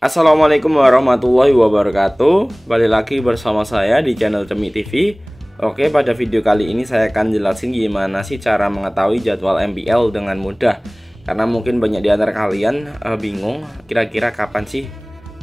Assalamualaikum warahmatullahi wabarakatuh. Balik lagi bersama saya di channel Cemi TV Oke pada video kali ini saya akan jelasin gimana sih cara mengetahui jadwal MPL dengan mudah. Karena mungkin banyak di antara kalian uh, bingung kira-kira kapan sih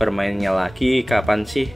bermainnya lagi Kapan sih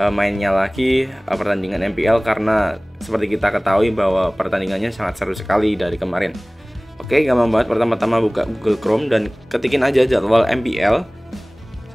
uh, mainnya lagi uh, pertandingan MPL Karena seperti kita ketahui bahwa pertandingannya sangat seru sekali dari kemarin. Oke gampang banget. Pertama-tama buka Google Chrome dan ketikin aja jadwal MPL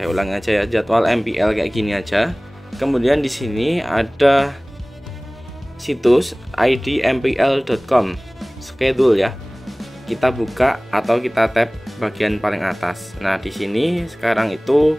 saya ulang aja ya jadwal MPL kayak gini aja. Kemudian di sini ada situs idmpl.com schedule ya. Kita buka atau kita tap bagian paling atas. Nah di sini sekarang itu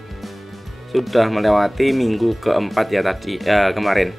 sudah melewati minggu keempat ya tadi ya, kemarin.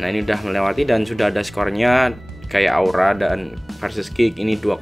Nah ini udah melewati dan sudah ada skornya kayak Aura dan versus Kick ini 2-0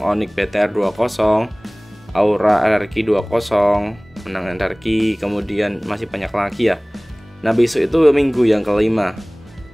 Onyx BTR 2-0 Aura LRQ 2-0 menang Anarki kemudian masih banyak lagi ya. Nah besok itu minggu yang kelima.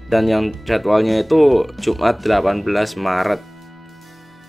Dan yang jadwalnya itu Jumat 18 Maret.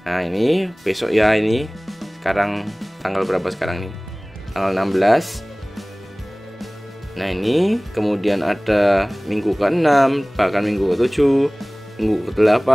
Nah ini besok ya ini. Sekarang tanggal berapa sekarang nih tanggal 16 nah ini kemudian ada minggu ke-6 bahkan minggu ke-7 minggu ke-8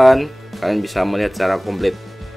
kalian bisa melihat secara komplit.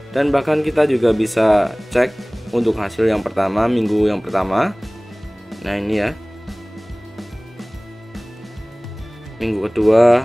Dan bahkan kita juga bisa cek untuk hasil yang pertama minggu yang pertama. Nah ini ya. Minggu kedua.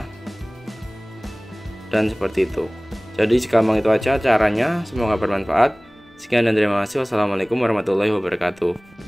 Dan seperti itu. Jadi sekarang itu aja caranya. Semoga bermanfaat. Sekian dan terima kasih. Wassalamualaikum warahmatullahi wabarakatuh